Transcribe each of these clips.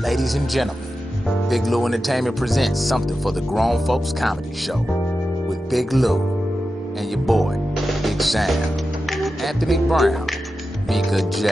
Ladies and gentlemen, Big Lou Entertainment presents something for the grown folks comedy show with Big Lou and your boy, Big Sam, Anthony Brown, Mika J,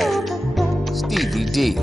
Stevie D,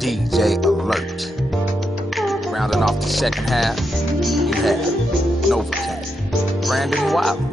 DJ Alert. Rounding off the second half, you have Novakane, Brandon Wiley,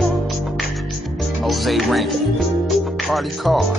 Jose Rain, Carly Carr,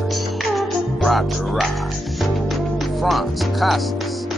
Roger Rod, Franz Casas,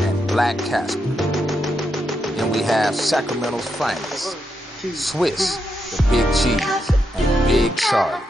and Black Casper. Then we have Sacramento's finest, Swiss, the Big Cheese, and Big Charlie.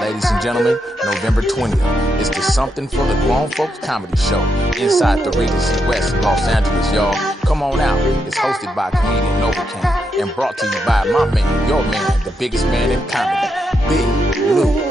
Ladies and gentlemen, November 20th is the Something for the Grown Folks comedy show inside the Regency West in Los Angeles, y'all. Come on out. It's hosted by comedian Novakane and brought to you by my man, your man, the biggest man in comedy, Big Lou.